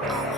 Wow.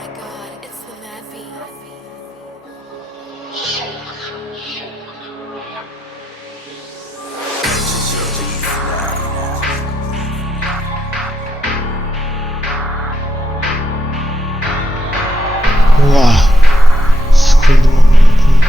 Sıkıldım amına koyayım.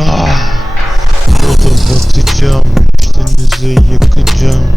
Ah. Yolu batacağım. Üstünüze yakacağım.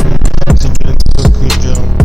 Sigarete bakacağım.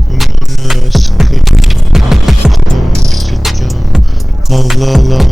Allah lan.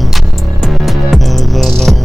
Allah lan.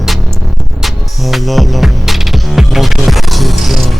Allah lan. Yolda batacağım.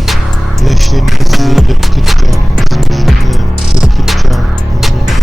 Yaşlarınızı yakacağım. Zincirine takacağım.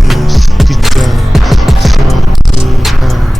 Ümrünü sıkacağım. Sırtına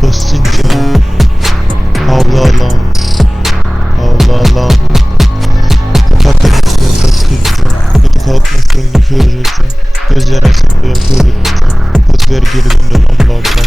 basacağım. Allah lan. Allah lan. Kapatırken bakacağım. Kötü kalkmasını göreceğim. Gözler açıp. Hadi ver geri döndüm onlardan.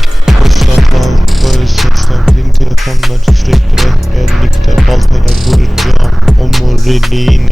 Böyle saçlar, benim telefonlar sürekli rehberlikte baltayla vuracağım omuriliğine.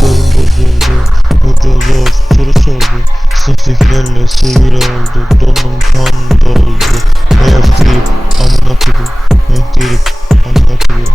Sorun bozuldu, hoca zor soru sordu. Sınıftakilerle sevgili oldu, donum kan doldu. Ne yapayım, amına koydum, ne deyip, amına koydum.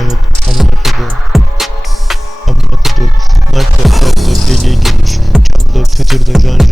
Evet, amına koydum. Amına koydum. Nakletlerle deli geniş, çatlı fetürde can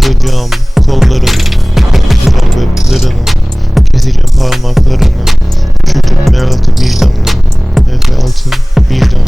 kıracağım kollarını, patlayacağım gözlerini. Keseceğim parmaklarını, üşütüp meraltı vicdanlı. F6 vicdanlı.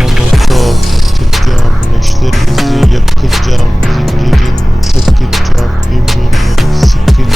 Molotov tutacağım, leşlerinizi yakacağım. Zincirini takacağım, ümrünü sıkacağım.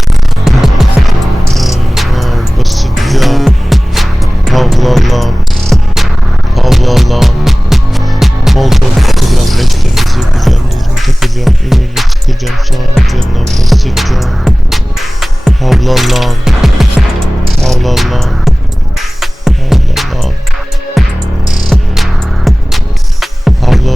Basacağım. Havlalan.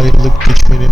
Girmeli. Ayrılık geçmeli.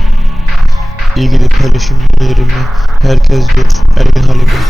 İlgili paylaşımlarımı herkes gör. Ergen halimi.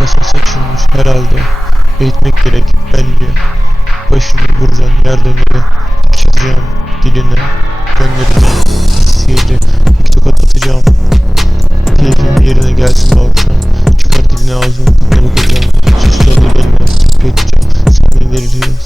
Nasıl saçılmış herhalde. Eğitmek gerek bence. Başını vuracaksın yerden yere. Çizeceğim diline. Göndereceğim. Bir tokat atacağım. Keyfim yerine gelsin bu akşam. Çıkar dilini ağzına ne bakacağım. Suçlarla benimle geçeceğim. Saniyeleri sayacağım.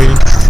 training.